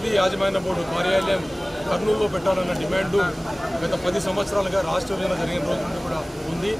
కృష్ణానది యాజమాన్య బోర్డు కార్యాలయం కర్నూలులో పెట్టాలన్న డిమాండు గత పది సంవత్సరాలుగా రాష్ట్ర విభజన జరిగిన రోజు నుండి కూడా ఉంది.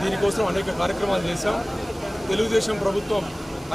దీనికోసం అనేక కార్యక్రమాలు చేశాం. తెలుగుదేశం ప్రభుత్వం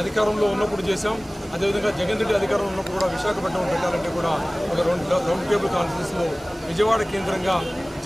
అధికారంలో ఉన్నప్పుడు చేశాం. అదేవిధంగా జగన్ రెడ్డి అధికారంలో ఉన్నప్పుడు కూడా విశాఖపట్నం పెట్టాలంటే కూడా ఒక రౌండ్ రౌండ్ టేబుల్ కాన్ఫరెన్స్లో విజయవాడ కేంద్రంగా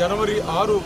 జనవరి ఆరు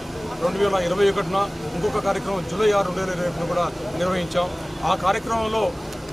రెండు వేల ఇరవై ఒకటిన ఇంకొక కార్యక్రమం జూలై ఆరు రెండు వేల ఇరవై ఒకటిన కూడా నిర్వహించాం. ఆ కార్యక్రమంలో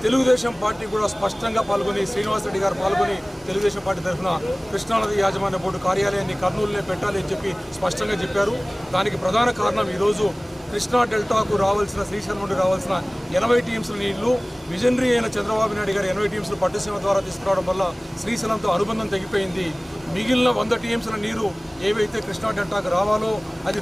తెలుగుదేశం పార్టీ కూడా స్పష్టంగా పాల్గొని శ్రీనివాసరెడ్డి గారు పాల్గొని తెలుగుదేశం పార్టీ తరఫున కృష్ణానది యాజమాన్య బోర్డు కార్యాలయాన్ని కర్నూలునే పెట్టాలి అని చెప్పి స్పష్టంగా చెప్పారు. దానికి ప్రధాన కారణం ఈరోజు కృష్ణా డెల్టాకు రావాల్సిన శ్రీశైలం నుండి రావాల్సిన ఎనభై టీమ్స్ నీళ్ళు విజనరీ అయిన చంద్రబాబు నాయుడు గారు ఎనభై టీమ్స్ పట్టుసీమ ద్వారా తీసుకురావడం వల్ల శ్రీశైలంతో అనుబంధం తగ్గిపోయింది మిగిలిన వంద టీఎంసీల నీరు ఏవైతే కృష్ణా డెల్టాకు రావాలో అది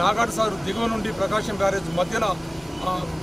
నాగాడుసారు దిగువ నుండి ప్రకాశం బ్యారేజ్ మధ్యన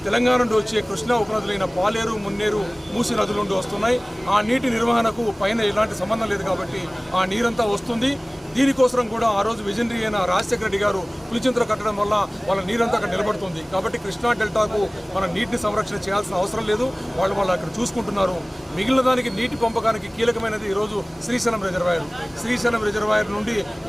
తెలంగాణ నుండి వచ్చే కృష్ణా ఉపనదులైన పాలేరు మున్నేరు మూసి నదుల నుండి వస్తున్నాయి. ఆ నీటి నిర్వహణకు పైన ఎలాంటి సంబంధం లేదు కాబట్టి ఆ నీరంతా వస్తుంది. దీనికోసం కూడా ఆ రోజు విజనరీ అయిన రాజశేఖర రెడ్డి గారు పులిచింతలు కట్టడం వల్ల వాళ్ళ నీరంతా అక్కడ నిలబడుతుంది. కాబట్టి కృష్ణా డెల్టాకు మన నీటిని సంరక్షణ చేయాల్సిన అవసరం లేదు. వాళ్ళు వాళ్ళు అక్కడ చూసుకుంటున్నారు. మిగిలిన దానికి నీటి పంపకానికి కీలకమైనది ఈరోజు శ్రీశైలం రిజర్వాయర్. శ్రీశైలం రిజర్వాయర్ నుండి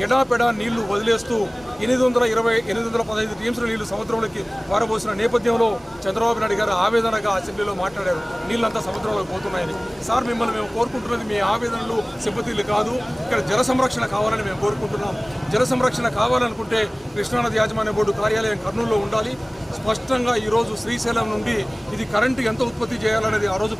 ఎడాపెడా నీళ్ళు వదిలేస్తూ ఎనిమిది వందల ఇరవై ఎనిమిది వందల పదహైదు టీఎంసీల నీళ్ళు సముద్రంలోకి పారబోసిన నేపథ్యంలో చంద్రబాబు నాయుడు గారు ఆవేదనగా అసెంబ్లీలో మాట్లాడారు. నీళ్ళంతా సముద్రంలోకి పోతున్నాయని. సార్ మిమ్మల్ని మేము కోరుకుంటున్నది మీ ఆవేదనలు సిబ్బతిలు కాదు. ఇక్కడ జల సంరక్షణ కావాలని మేము కోరుకుంటున్నాం. జల సంరక్షణ కావాలనుకుంటే కృష్ణానది యాజమాన్య బోర్డు కార్యాలయం కర్నూలులో ఉండాలి. స్పష్టంగా ఈరోజు శ్రీశైలం నుండి ఇది కరెంటు ఎంత ఉత్పత్తి చేయాలనేది ఆ రోజు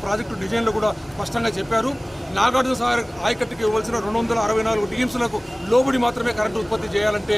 ప్రాజెక్టు డిజైన్లో కూడా స్పష్టంగా చెప్పారు. నాగార్జున సాగర్ ఆయకట్టుకు ఇవ్వాల్సిన రెండు వందల అరవై నాలుగు టీఎంసీలకు లోబడి మాత్రమే కరెంటు ఉత్పత్తి చేయాలంటే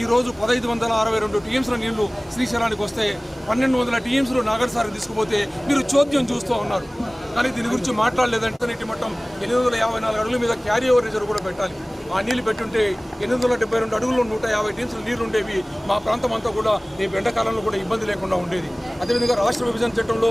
ఈరోజు పదహైదు వందల అరవై రెండు టీఎంసీల నీళ్ళు శ్రీశైలానికి వస్తే పన్నెండు వందల టీఎంసీలు నాగార్జున సాగర్ తీసుకుపోతే మీరు చోద్యం చూస్తూ ఉన్నారు. కానీ దీని గురించి మాట్లాడలేదంటే నీటి మట్టం ఎనిమిది వందల యాభై నాలుగు అడుగుల మీద క్యారీ ఓవర్ రిజర్వ్ కూడా పెట్టాలి. ఆ నీళ్ళు పెట్టుంటే ఎనిమిది వందల డెబ్బై రెండు అడుగులు నూట యాభై టీమ్స్లు నీళ్ళు ఉండేవి మా ప్రాంతం అంతా కూడా రేపు ఎండాకాలంలో కూడా ఇబ్బంది లేకుండా ఉండేది. అదేవిధంగా రాష్ట్ర విభజన చట్టంలో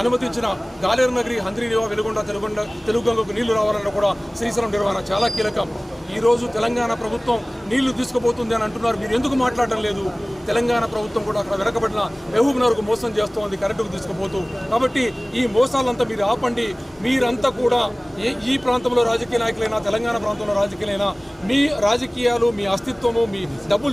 అనుమతించిన గాలేరు నగరి హంద్రీనివా వెలుగొండ తెలుగొండ తెలుగుగంగకు నీళ్ళు రావాలన్నా కూడా శ్రీశైలం నిర్వహణ చాలా కీలకం. ఈరోజు తెలంగాణ ప్రభుత్వం నీళ్ళు తీసుకుపోతుంది అని అంటున్నారు. మీరు ఎందుకు మాట్లాడడం లేదు? తెలంగాణ ప్రభుత్వం కూడా అక్కడ వెనకబడిన మహబూబ్నగర్కు మోసం చేస్తోంది కరెంటుకు తీసుకుపోతూ. కాబట్టి ఈ మోసాలంతా మీరు ఆపండి. మీరంతా కూడా ఏ ఈ ప్రాంతంలో రాజకీయ నాయకులైనా తెలంగాణ ప్రాంతంలో రాజకీయాలైనా మీ రాజకీయాలు మీ అస్తిత్వము మీ డబ్బులు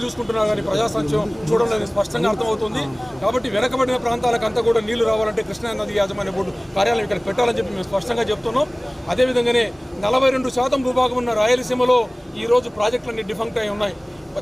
చూసుకుంటున్నారు కానీ ప్రజా సంక్షేమం చూడడం లేదు స్పష్టంగా అర్థమవుతుంది. కాబట్టి వెనకబడిన ప్రాంతాలకు అంతా కూడా నీళ్ళు రావాలంటే కృష్ణా నది యాజమాన్య బోర్డు కార్యాలయం ఇక్కడ పెట్టాలని చెప్పి మేము స్పష్టంగా చెప్తున్నాం. అదేవిధంగానే నలభై రెండు శాతం భూభాగం ఉన్న రాయలసీమలో ఈరోజు ప్రాజెక్టులన్నీ డిఫంక్ట్ అయి ఉన్నాయి.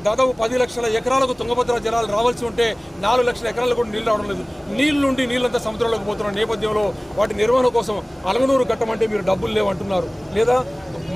దాదాపు పది లక్షల ఎకరాలకు తుంగభద్ర జలాలు రావాల్సి ఉంటే నాలుగు లక్షల ఎకరాలకు కూడా నీళ్ళు రావడం లేదు. నీళ్ళు నుండి నీళ్ళంతా సముద్రంలోకి పోతున్న నేపథ్యంలో వాటి నిర్వహణ కోసం అలగనూరు కట్టమంటే మీరు డబ్బులు లేవంటున్నారు. లేదా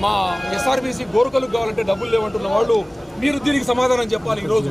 మా ఎస్ఆర్బీసీ గోరుకలకు కావాలంటే డబ్బులు లేవంటున్న వాళ్ళు మీరు దీనికి సమాధానం చెప్పాలి ఈరోజు.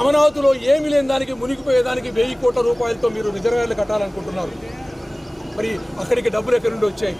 అమరావతిలో ఏమి లేని దానికి మునిగిపోయేదానికి వెయ్యి కోట్ల రూపాయలతో మీరు రిజర్వాయర్లు కట్టాలనుకుంటున్నారు. మరి అక్కడికి డబ్బులు ఎక్కడి నుండి వచ్చాయి?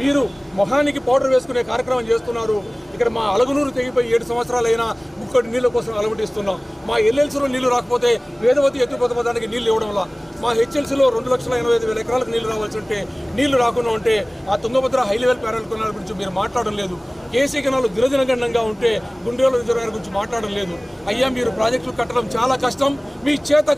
మీరు మొహానికి పౌడర్ వేసుకునే కార్యక్రమం చేస్తున్నారు. ఇక్కడ మా అలగనూరు తెగిపోయి ఏడు సంవత్సరాలైనా ముక్కటి నీళ్ళ కోసం అలవటిస్తున్నాం మా ఎల్ఎల్సీలో నీళ్ళు రాకపోతే వేదవతి ఎత్తిపోత పదానికి నీళ్ళు ఇవ్వడం వల్ల మా హెచ్ఎల్సీలో రెండు లక్షల ఎనభై ఐదు వేల ఎకరాలకు నీళ్ళు రావాల్సి ఉంటే నీళ్ళు రాకుండా ఉంటే ఆ తుంగభద్ర హై లెవెల్ ప్యారల్ కొనాల గురించి మీరు మాట్లాడడం లేదు. కేసీ కెనాలు దినదినగండంగా ఉంటే గుండ్రేల రిజర్వాయర్ గురించి మాట్లాడడం లేదు. అయ్యా మీరు ప్రాజెక్టులు కట్టడం చాలా కష్టం. మీ చేత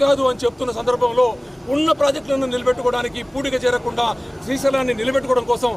కాదు అని చెప్తున్న సందర్భంలో ఉన్న ప్రాజెక్టులను నిలబెట్టుకోవడానికి పూడిక చేరకుండా శ్రీశైలాన్ని నిలబెట్టుకోవడం కోసం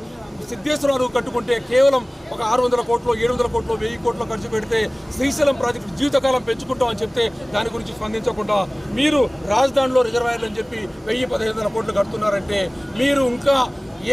సిద్ధేశ్వరరావు కట్టుకుంటే కేవలం ఒక ఆరు వందల కోట్లు ఏడు వందల కోట్లు వెయ్యి కోట్లు ఖర్చు పెడితే శ్రీశైలం ప్రాజెక్టు జీవితకాలం పెంచుకుంటాం అని చెప్తే దాని గురించి స్పందించకుండా మీరు రాజధానిలో రిజర్వాయర్లు అని చెప్పి వెయ్యి పదిహేను వందల కోట్లు కడుతున్నారంటే మీరు ఇంకా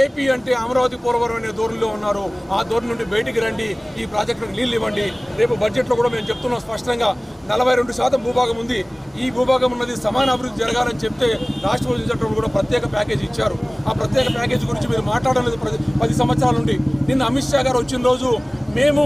ఏపీ అంటే అమరావతి పోలవరం అనే ధోరణిలో ఉన్నారు. ఆ ధోరణి నుండి బయటికి రండి. ఈ ప్రాజెక్టులకు నీళ్ళు ఇవ్వండి. రేపు బడ్జెట్లో కూడా మేము చెప్తున్నాం స్పష్టంగా నలభై రెండు శాతం భూభాగం ఉంది. ఈ భూభాగం ఉన్నది సమాన అభివృద్ధి జరగాలని చెప్తే రాష్ట్ర విభజన కూడా ప్రత్యేక ప్యాకేజ్ ఇచ్చారు. ఆ ప్రత్యేక ప్యాకేజ్ గురించి మీరు మాట్లాడడం లేదు ప్రతి పది సంవత్సరాల నుండి. నిన్న అమిత్ షా గారు వచ్చిన రోజు మేము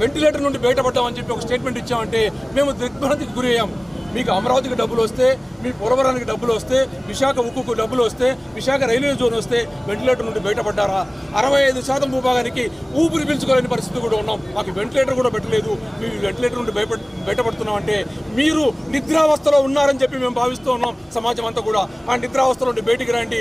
వెంటిలేటర్ నుండి బయటపడ్డామని చెప్పి ఒక స్టేట్మెంట్ ఇచ్చామంటే మేము దిగ్భ్రాంతికి గురయ్యాము మీకు అమరావతికి డబ్బులు వస్తే మీ పోలవరానికి డబ్బులు వస్తే విశాఖ ఉక్కుకు డబ్బులు వస్తే విశాఖ రైల్వే జోన్ వస్తే వెంటిలేటర్ నుండి బయటపడ్డారా? అరవై ఐదు శాతం భూభాగానికి ఊపిరి పీల్చుకోలేని పరిస్థితి కూడా ఉన్నాం. మాకు వెంటిలేటర్ కూడా పెట్టలేదు. మీ వెంటిలేటర్ నుండి భయపడి బయటపడుతున్నాం అంటే మీరు నిద్రావస్థలో ఉన్నారని చెప్పి మేము భావిస్తూ ఉన్నాం సమాజం అంతా కూడా. ఆ నిద్రావస్థలో నుండి బయటికి రండి.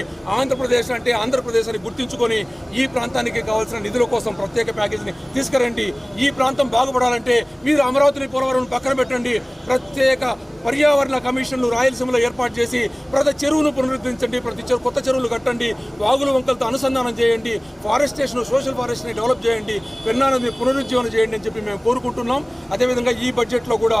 ఆంధ్రప్రదేశ్ అంటే ఆంధ్రప్రదేశ్ అని గుర్తించుకొని ఈ ప్రాంతానికి కావాల్సిన నిధుల కోసం ప్రత్యేక ప్యాకేజీని తీసుకురండి. ఈ ప్రాంతం బాగుపడాలంటే మీరు అమరావతిని పోలవరం పక్కన పెట్టండి. ప్రత్యేక పర్యావరణ కమిషన్లు రాయలసీమలో ఏర్పాటు చేసి ప్రతి చెరువును పునరుద్ధరించండి. ప్రతి చెరువు కొత్త చెరువులు కట్టండి. వాగుల వంకలతో అనుసంధానం చేయండి. ఫారెస్టేషన్ సోషల్ ఫారెస్ట్ని డెవలప్ చేయండి. పెన్నానది పునరుజ్జీవనం చేయండి అని చెప్పి మేము కోరుకుంటున్నాం. అదేవిధంగా ఈ బడ్జెట్లో కూడా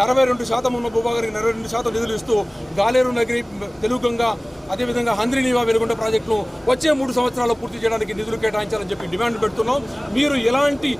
నలభై రెండు శాతం ఉన్న భూభాగానికి నలభై రెండు శాతం నిధులు ఇస్తూ గాలేరు నగరి తెలుగుగంగా అదేవిధంగా హంద్రినీవా వెలుగొండ ప్రాజెక్టును వచ్చే మూడు సంవత్సరాల్లో పూర్తి చేయడానికి నిధులు కేటాయించాలని చెప్పి డిమాండ్ పెడుతున్నాం. మీరు ఎలాంటి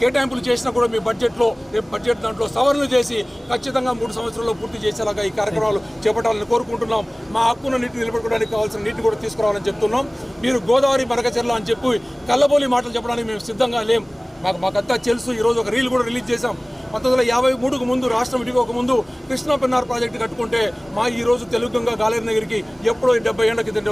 కేటాయింపులు చేసినా కూడా మీ బడ్జెట్లో రేపు బడ్జెట్ దాంట్లో సవరణలు చేసి ఖచ్చితంగా మూడు సంవత్సరాల్లో పూర్తి చేసేలాగా ఈ కార్యక్రమాలు చేపట్టాలని కోరుకుంటున్నాం. మా హక్కున నీటిని నిలబడుకోవడానికి కావాల్సిన నీటిని కూడా తీసుకురావాలని చెప్తున్నాం. మీరు గోదావరి మరకచెర్ల అని చెప్పి కళ్ళబోలి మాటలు చెప్పడానికి మేము సిద్ధంగా లేం. మాకు మాకంతా తెలుసు. ఈరోజు ఒక రీల్ కూడా రిలీజ్ చేశాం. పంతొమ్మిది వందల యాభై మూడుకు ముందు రాష్ట్రం విడిపోక ముందు కృష్ణా పెన్నార్ ప్రాజెక్టు కట్టుకుంటే మా ఈ రోజు తెలుగుగంగా గాలేరు నగరికి ఎప్పుడో డెబ్బై ఏళ్ళ కింద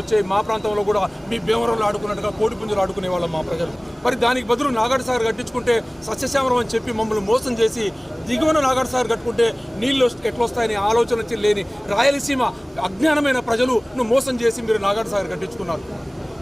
వచ్చే మా ప్రాంతంలో కూడా మీ భీమవరంలో ఆడుకున్నట్టుగా కోడిపుంజులు ఆడుకునే వాళ్ళం మా ప్రజలు. మరి దానికి బదులు నాగాడు సాగర్ కట్టించుకుంటే సస్యశ్యామరం అని చెప్పి మమ్మల్ని మోసం చేసి దిగువన నాగాడు సాగర్ కట్టుకుంటే నీళ్ళు ఎట్లా వస్తాయని ఆలోచన లేని రాయలసీమ అజ్ఞానమైన ప్రజలు నువ్వు మోసం చేసి మీరు నాగాడు సాగర్ కట్టించుకున్నారు.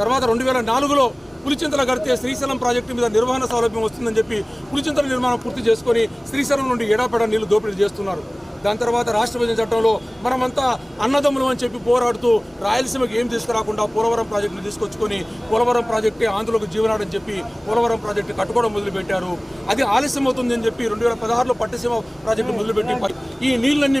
తర్వాత రెండు వేల నాలుగులో పులిచింతల కడితే శ్రీశైలం ప్రాజెక్టు మీద నిర్వహణ సౌలభ్యం వస్తుందని చెప్పి పులిచింతల నిర్మాణం పూర్తి చేసుకొని శ్రీశైలం నుండి ఎడాపెడ నీళ్ళు దోపిడీ చేస్తున్నారు. దాని తర్వాత రాష్ట్ర విభజన చట్టంలో మనమంతా అన్నదమ్ములు అని చెప్పి పోరాడుతూ రాయలసీమకి ఏం తీసుకురాకుండా పోలవరం ప్రాజెక్టును తీసుకొచ్చుకొని పోలవరం ప్రాజెక్టే ఆంధ్రులకు జీవనాడని చెప్పి పోలవరం ప్రాజెక్టు కట్టుకోవడం మొదలుపెట్టారు. అది ఆలస్యం అవుతుందని చెప్పి రెండు వేల పదహారులో పట్టిసీమ ప్రాజెక్టు మొదలుపెట్టి ఈ నీళ్ళన్నీ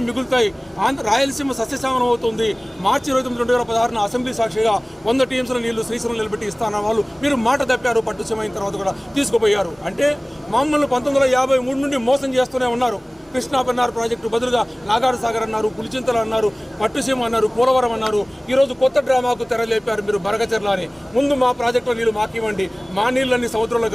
మిగులుతాయి. ఆంధ్ర రాయలసీమ సస్యశామనం అవుతుంది మార్చి ఇరవై తొమ్మిది రెండు వేల పదహారున అసెంబ్లీ సాక్షిగా వంద టీఎంసీల నీళ్ళు శ్రీశైలం నిలబెట్టి ఇస్తాన వాళ్ళు మీరు మాట తప్పారు. పట్టుసీమ అయిన తర్వాత కూడా తీసుకుపోయారు. అంటే మమ్మల్ని పంతొమ్మిది వందల యాభై మూడు నుండి మోసం చేస్తూనే ఉన్నారు. కృష్ణా ప్రాజెక్టు బదులుగా నాగార్ సాగర్ అన్నారు పులిచింతలు అన్నారు పట్టుసీమ అన్నారు పోలవరం అన్నారు. ఈరోజు కొత్త డ్రామాకు తెరలేపారు మీరు బరగచెర్ల అని. ముందు మా ప్రాజెక్టులో నీళ్ళు మాకివ్వండి. మా నీళ్ళన్నీ సముద్రంలో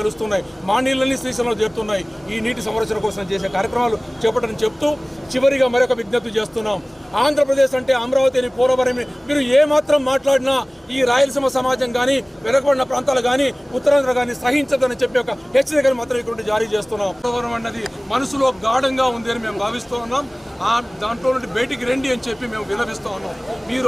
కలుస్తున్నాయి మా నీళ్ళన్నీ శ్రీశైలంలో చేరుతున్నాయి. ఈ నీటి సంరక్షణ కోసం చేసే కార్యక్రమాలు చేపట్టని చెప్తూ చివరిగా మరొక విజ్ఞప్తి చేస్తున్నాం. ఆంధ్రప్రదేశ్ అంటే అమరావతి అని పోలవరమే. మీరు ఏమాత్రం మాట్లాడినా ఈ రాయలసీమ సమాజం కానీ వెనకబడిన ప్రాంతాలు కానీ ఉత్తరాంధ్ర కానీ సహించదని చెప్పి ఒక హెచ్చరికను మాత్రం ఇక్కడ జారీ చేస్తున్నాం. పోలవరం అన్నది మనసులో గాఢంగా ఉంది అని మేము భావిస్తూ ఉన్నాం. ఆ దాంట్లో నుండి బయటికి రండి అని చెప్పి మేము విలపిస్తూ ఉన్నాం. మీరు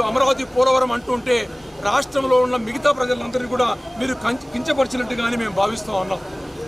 అమరావతి పోలవరం అంటుంటే రాష్ట్రంలో ఉన్న మిగతా ప్రజలందరినీ కూడా మీరు కంచ- కించపరిచినట్టుగానే మేము భావిస్తూ ఉన్నాం.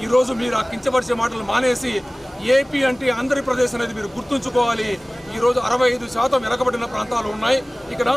ఈరోజు మీరు ఆ కించపరిచే మాటలు మానేసి ఏపీ అంటే ఆంధ్రప్రదేశ్ అనేది మీరు గుర్తుంచుకోవాలి. ఈరోజు అరవై ఐదు శాతం వెనకబడిన ప్రాంతాలు ఉన్నాయి. ఇక్కడ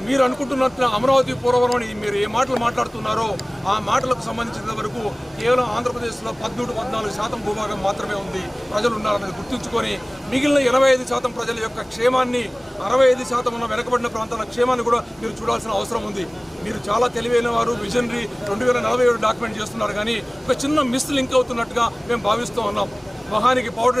మీరు అనుకుంటున్నట్లు అమరావతి పూర్వవరం అని మీరు ఏ మాటలు మాట్లాడుతున్నారో ఆ మాటలకు సంబంధించిన వరకు కేవలం ఆంధ్రప్రదేశ్లో పద్మూడు పద్నాలుగు శాతం భూభాగం మాత్రమే ఉంది. ప్రజలు ఉన్నారన్నది గుర్తుంచుకొని మిగిలిన ఇరవై ఐదు శాతం ప్రజల యొక్క క్షేమాన్ని అరవై ఐదు శాతం ఉన్న వెనకబడిన ప్రాంతాల క్షేమాన్ని కూడా మీరు చూడాల్సిన అవసరం ఉంది. మీరు చాలా తెలివైన వారు విజనరీ రెండు వేల నలభై ఏడు డాక్యుమెంట్ చేస్తున్నారు కానీ ఒక చిన్న మిస్ లింక్ అవుతున్నట్టుగా మేము భావిస్తూ ఉన్నాం. మొహానికి పౌడర్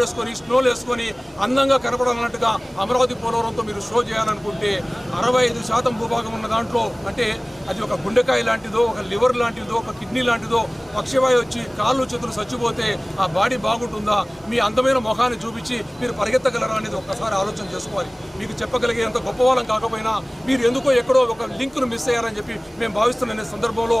వేసుకొని స్నోలు వేసుకొని అందంగా కనపడాలన్నట్టుగా అమరావతి పోలవరంతో మీరు షో చేయాలనుకుంటే అరవై ఐదు శాతం భూభాగం ఉన్న దాంట్లో అంటే అది ఒక గుండెకాయ లాంటిదో ఒక లివర్ లాంటిదో ఒక కిడ్నీ లాంటిదో పక్షవాయు వచ్చి కాళ్ళు చేతులు చచ్చిపోతే ఆ బాడీ బాగుంటుందా? మీ అందమైన మొహాన్ని చూపించి మీరు పరిగెత్తగలరా అనేది ఒక్కసారి ఆలోచన చేసుకోవాలి. మీకు చెప్పగలిగేంత గొప్పవాళ్ళం కాకపోయినా మీరు ఎందుకో ఎక్కడో ఒక లింక్ను మిస్ అయ్యారని చెప్పి మేము భావిస్తున్న సందర్భంలో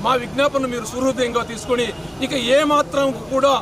మా విజ్ఞాపనను మీరు సుహృదయంగా తీసుకొని ఇక ఏమాత్రం కూడా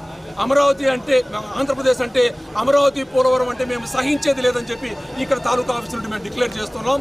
అమరావతి అంటే ఆంధ్రప్రదేశ్ అంటే అమరావతి పోలవరం అంటే మేము సహించేది లేదని చెప్పి ఇక్కడ తాలూకా ఆఫీసులు మేము డిక్లేర్ చేస్తున్నాం.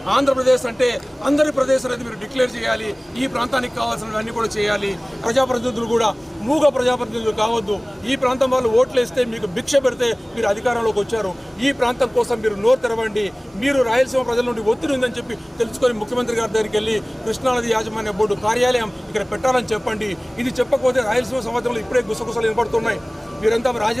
ఆంధ్రప్రదేశ్ అంటే అందరి ప్రదేశం అనేది మీరు డిక్లేర్ చేయాలి. ఈ ప్రాంతానికి కావాల్సినవన్నీ కూడా చేయాలి. ప్రజాప్రతినిధులు కూడా మూగ ప్రజాప్రతినిధులు కావద్దు. ఈ ప్రాంతం వాళ్ళు ఓట్లు వేస్తే మీకు భిక్ష పెడితే మీరు అధికారంలోకి వచ్చారు. ఈ ప్రాంతం కోసం మీరు నోరు తెరవండి. మీరు రాయలసీమ ప్రజల నుండి ఒత్తిడి ఉందని చెప్పి తెలుసుకొని ముఖ్యమంత్రి గారి దగ్గరికి వెళ్ళి కృష్ణానది యాజమాన్య బోర్డు కార్యాలయం ఇక్కడ పెట్టాలని చెప్పండి. ఇది చెప్పకపోతే రాయలసీమ సమాజంలో ఇప్పుడే గుసగుసలు వినపడుతున్నాయి. వీరంతా రాజ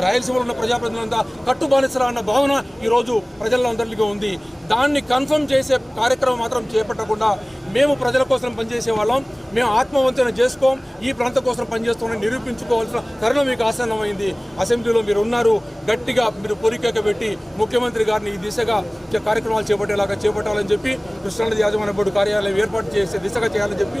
రాయలసీమలో ఉన్న ప్రజాప్రతినిధులంతా కట్టుబానిసరా అన్న భావన ఈరోజు ప్రజల్లో అందరిలో ఉంది. దాన్ని కన్ఫర్మ్ చేసే కార్యక్రమం మాత్రం చేపట్టకుండా మేము ప్రజల కోసం పనిచేసే వాళ్ళం. మేము ఆత్మవంచన చేసుకోం ఈ ప్రాంతం కోసం పనిచేస్తామని నిరూపించుకోవాల్సిన తరుణం మీకు ఆసన్నమైంది. అసెంబ్లీలో మీరు ఉన్నారు గట్టిగా మీరు పొరికక పెట్టి ముఖ్యమంత్రి గారిని ఈ దిశగా చే- కార్యక్రమాలు చేపట్టేలాగా చేపట్టాలని చెప్పి కృష్ణానది యాజమాన్య బోర్డు కార్యాలయం ఏర్పాటు చేసే దిశగా చేయాలని చెప్పి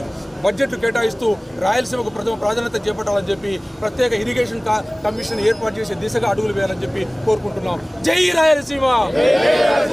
బడ్జెట్ కేటాయిస్తూ రాయలసీమకు ప్రథమ ప్రాధాన్యత చేపట్టాలని చెప్పి ప్రత్యేక ఇరిగేషన్ కా- కమిషన్ ఏర్పాటు చేసే దిశగా అడుగులు వేయాలని చెప్పి కోరుకుంటున్నాం. జై రాయలసీమ!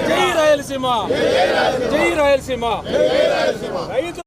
జై రాయలసీమ! జై రాయలసీమ! రైతు